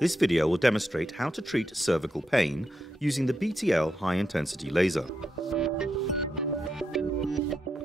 This video will demonstrate how to treat cervical pain using the BTL high-intensity laser.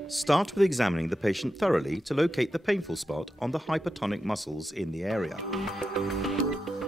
Start with examining the patient thoroughly to locate the painful spot on the hypertonic muscles in the area.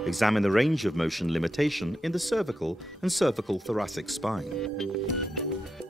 Examine the range of motion limitation in the cervical and cervical thoracic spine.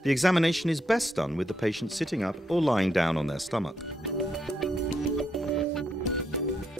The examination is best done with the patient sitting up or lying down on their stomach.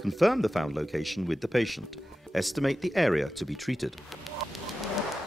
Confirm the found location with the patient. Estimate the area to be treated.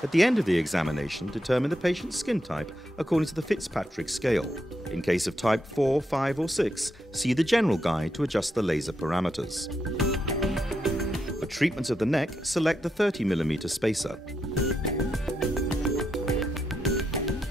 At the end of the examination, determine the patient's skin type according to the Fitzpatrick scale. In case of type 4, 5 or 6, see the general guide to adjust the laser parameters. For treatments of the neck, select the 30mm spacer.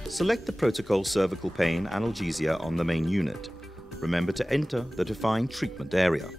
Select the protocol cervical pain analgesia on the main unit. Remember to enter the defined treatment area.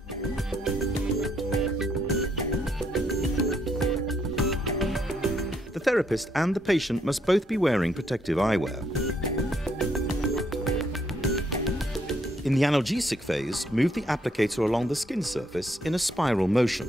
The therapist and the patient must both be wearing protective eyewear. In the analgesic phase, move the applicator along the skin surface in a spiral motion.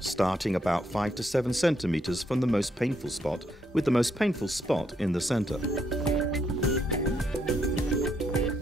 Starting about 5 to 7 centimeters from the most painful spot, with the most painful spot in the center.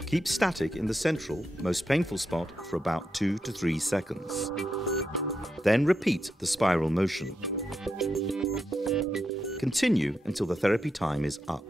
Keep static in the central, most painful spot for about 2 to 3 seconds. Then repeat the spiral motion. Continue until the therapy time is up.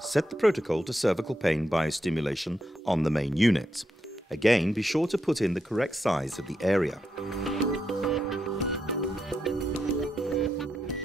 Set the protocol to cervical pain biostimulation on the main unit. Again, be sure to put in the correct size of the area.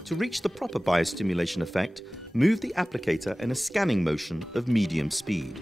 To reach the proper biostimulation effect, move the applicator in a scanning motion of medium speed.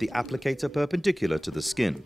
the applicator perpendicular to the skin.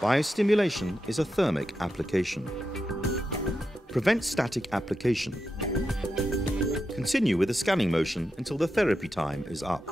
Biostimulation is a thermic application. Prevent static application. Continue with the scanning motion until the therapy time is up.